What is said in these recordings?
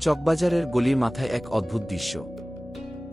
চকবাজারের গলির মাথায় এক অদ্ভুত দৃশ্য।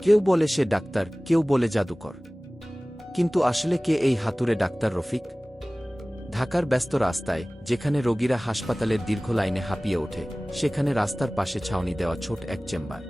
কেউ বলে সে ডাক্তার, কেউ বলে জাদুকর। কিন্তু আসলে কে এই হাতুড়ে ডাক্তার রফিক? ঢাকার ব্যস্ত রাস্তায়, যেখানে রোগীরা হাসপাতালের দীর্ঘ লাইনে হাঁপিয়ে ওঠে, সেখানে রাস্তার পাশে ছাউনি দেওয়া ছোট এক চেম্বার।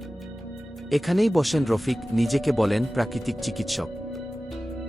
এখানেই বসেন রফিক, নিজেকে বলেন প্রাকৃতিক চিকিৎসক।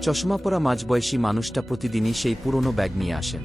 চশমা পরা মাঝবয়সী মানুষটা প্রতিদিনই সেই পুরনো ব্যাগ নিয়ে আসেন।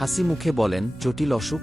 হাসি মুখে বলেন, জটিল অসুখ?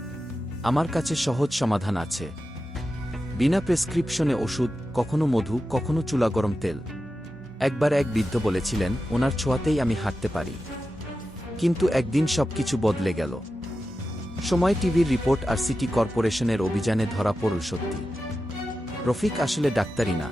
আমার কাছে সহজ সমাধান আছে। বিনা প্রেসক্রিপশনে ওষুধ, কখনো মধু, কখনো চুলা গরম তেল। একবার এক বৃদ্ধ বলেছিলেন, ওনার ছোঁয়াতেই আমি হাঁটতে পারি। কিন্তু একদিন সবকিছু বদলে গেল। সময় টিভির রিপোর্ট আর সিটি কর্পোরেশনের অভিযানে ধরা পড়ল সত্যি। রফিক আসলে ডাক্তারি না।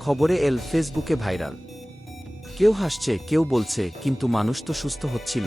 খবরে এল, ফেসবুকে ভাইরাল। কেউ হাসছে, কেউ বলছে, কিন্তু মানুষ তো সুস্থ হচ্ছিল।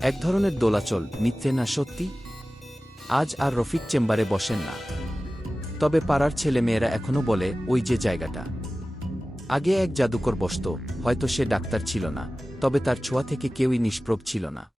এক ধরনের দোলাচল, মিথ্যে না সত্যি? আজ আর রফিক চেম্বারে বসেন না। তবে পাড়ার ছেলেমেয়েরা এখনও বলে, ওই যে জায়গাটা। আগে এক জাদুকর বসত, হয়তো সে ডাক্তার ছিল না, তবে তার ছোঁয়া থেকে কেউই নিষ্প্রভ ছিল না।